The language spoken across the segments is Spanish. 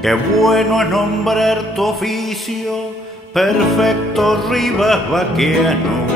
Qué bueno es nombrar tu oficio, perfecto Rivas Vaqueano,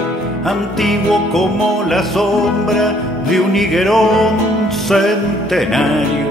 antiguo como la sombra de un higuerón centenario.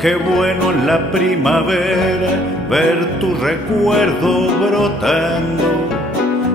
Qué bueno en la primavera ver tu recuerdo brotando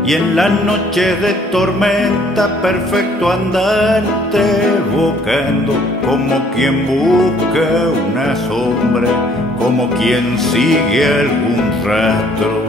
y en las noches de tormenta perfecto andarte evocando como quien busca una sombra, como quien sigue algún rastro,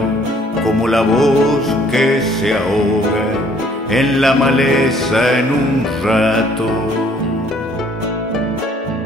como la voz que se ahoga en la maleza en un rato.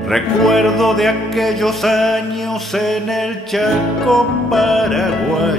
Recuerdo de aquellos años en el Chaco paraguayo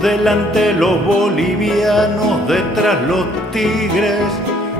delante los bolivianos, detrás los tigres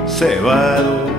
cebados.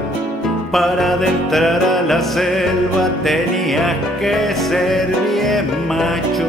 Para adentrar a la selva tenías que ser bien macho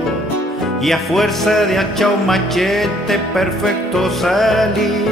y a fuerza de hacha o machete perfecto salir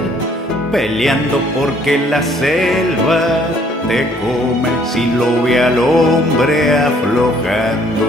peleando porque la selva te come si lo ve al hombre aflojando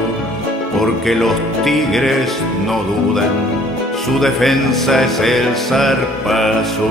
porque los tigres no dudan su defensa es el zarpazo.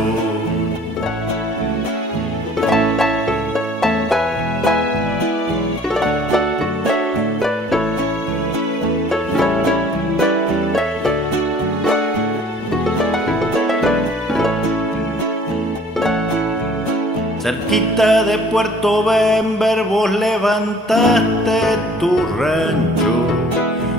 Cerquita de Puerto Bember vos levantaste tu rancho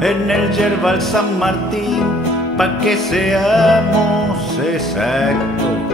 en el Yerbal San Martín pa' que seamos exactos.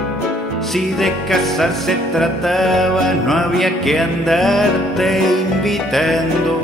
Si de casar se trataba, no había que andarte invitando.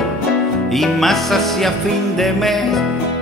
Y más hacia fin de mes,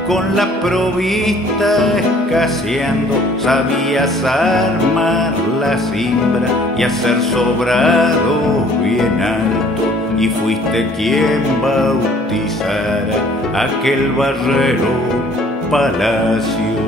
con la provista escaseando, sabías armar la simbra y hacer sobrado bien alto. Y fuiste quien bautizara aquel barrero palacio.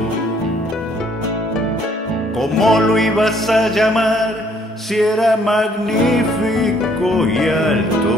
¿Cómo lo ibas a llamar si era magnífico y alto?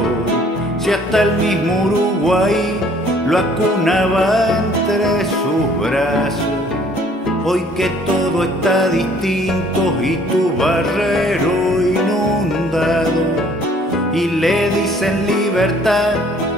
Si hasta el mismo Uruguay lo acunaba entre sus brazos. Hoy que todo está distinto y tu barrero inundado y le dicen libertad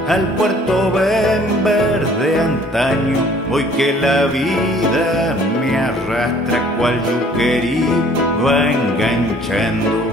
al puerto Bember de antaño, hoy que la vida me arrastra cual yuquerí va enganchando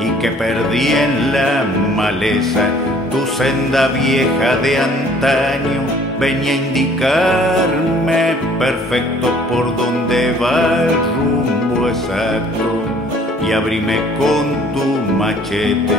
y que perdí en la maleza tu senda vieja de antaño, venía a indicarme perfecto por donde va el rumbo exacto y abrime con tu machete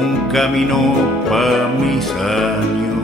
un camino pa' mis años.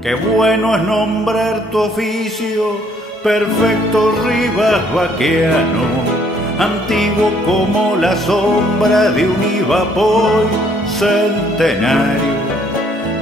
Qué bueno es nombrar tu oficio, perfecto Rivas Vaqueano, antiguo como la sombra de un Ivapoy centenario.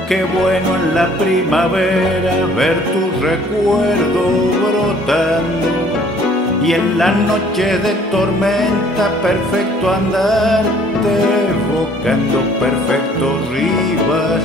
Qué bueno en la primavera ver tu recuerdo brotando y en la noche de tormenta perfecto andarte evocando perfecto Rivas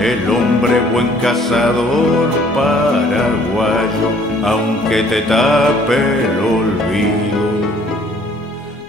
el hombre buen cazador paraguayo aunque te tape el olvido.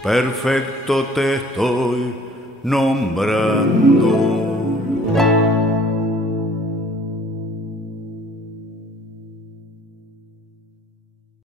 Perfecto te estoy nombrando